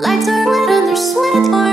Lights are lit and there's sweat